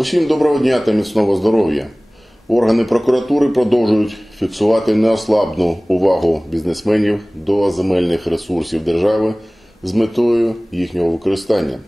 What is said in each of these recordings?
Усім доброго дня та міцного здоров'я. Органи прокуратури продовжують фіксувати неослабну увагу бізнесменів до земельних ресурсів держави з метою їхнього використання.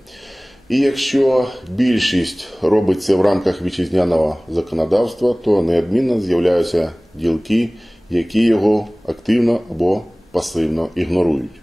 І якщо більшість робить це в рамках вітчизняного законодавства, то неодмінно з'являються ділки, які його активно або пасивно ігнорують.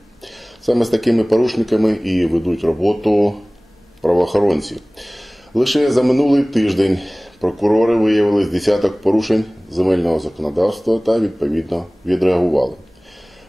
Саме з такими порушниками і ведуть роботу правоохоронці. Лише за минулий тиждень прокурори виявили з десяток порушень земельного законодавства та відповідно відреагували.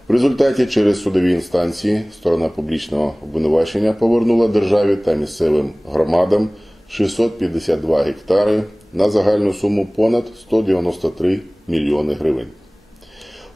В результаті через судові інстанції сторона публічного обвинувачення повернула державі та місцевим громадам 652 гектари на загальну суму понад 193 мільйони гривень.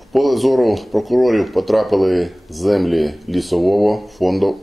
В поле зору прокурорів потрапили землі лісового фонду.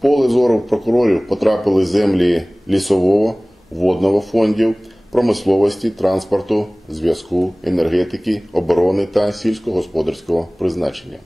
Поле зору прокурорів потрапили землі лісового, водного фондів, промисловості, транспорту, зв'язку, енергетики, оборони та сільськогосподарського призначення.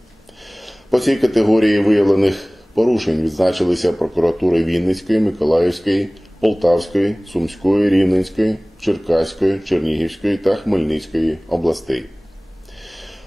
По цій категорії виявлених порушень відзначилися прокуратури Вінницької, Миколаївської, Полтавської, Сумської, Рівненської, Черкаської, Чернігівської та Хмельницької областей.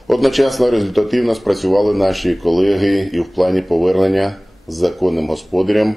Одночасно результативно спрацювали наші колеги і в плані повернення законним господарям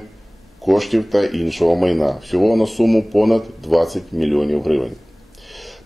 коштів та іншого майна, всього на суму понад 20 мільйонів гривень.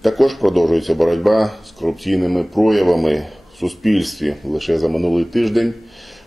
Також продовжується боротьба з корупційними проявами в суспільстві. Лише за минулий тиждень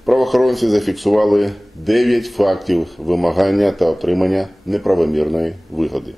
правоохоронці зафіксували 9 фактів вимагання та отримання неправомірної вигоди.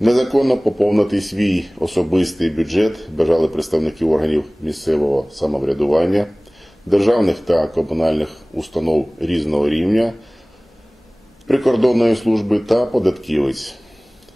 Незаконно поповнити свій особистий бюджет бажали представники органів місцевого самоврядування, державних та комунальних установ різного рівня, прикордонної служби та податківець.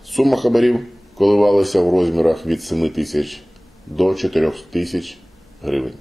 Сума хабарів коливалася в розмірах від 7 тисяч до 4 тисяч гривень.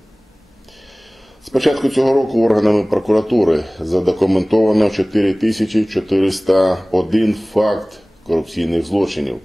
З початку цього року органами прокуратури задокументовано 4401 факт корупційних злочинів,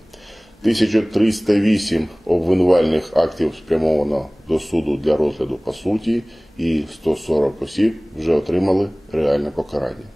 1308 обвинувальних актів спрямовано до суду для розгляду по суті, і 140 осіб вже отримали реальне покарання.